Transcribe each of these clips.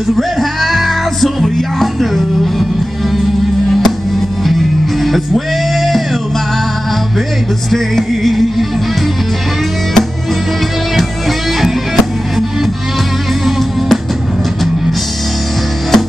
There's a red house over yonder. That's where my baby stays.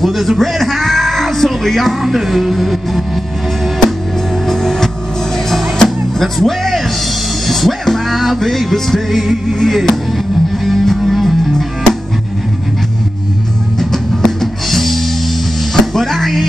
Well, there's a red house over yonder. That's where, that's where my baby stays.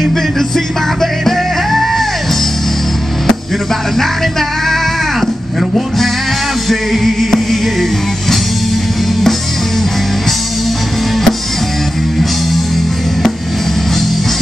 Ain't to see my baby in about a 99 and a one half day.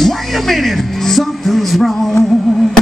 Wait a minute, something's wrong.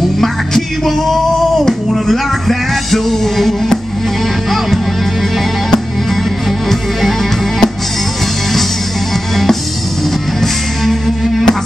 Oh, my key won't unlock that door.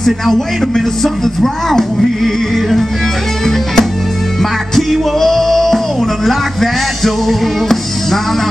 Said, now wait a minute, something's wrong here. My key won't unlock that door. No, no.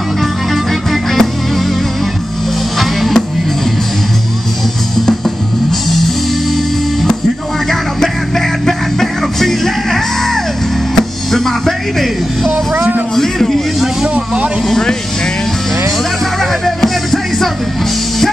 You know I got a bad, bad, bad, bad feeling that my baby, All right. she don't live here no more. Great, man. Well, that's all right, baby. Let me tell you something.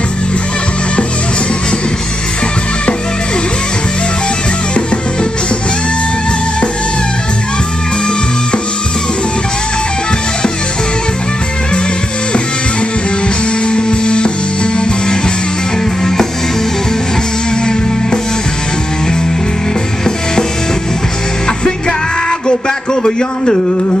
Back over yonder.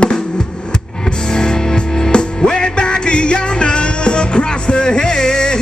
Way back yonder across the hill.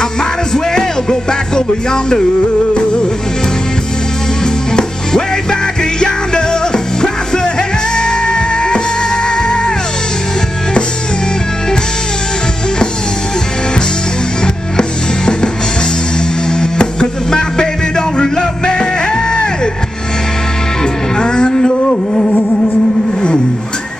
I might as well go back over yonder.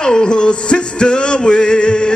how her sister with.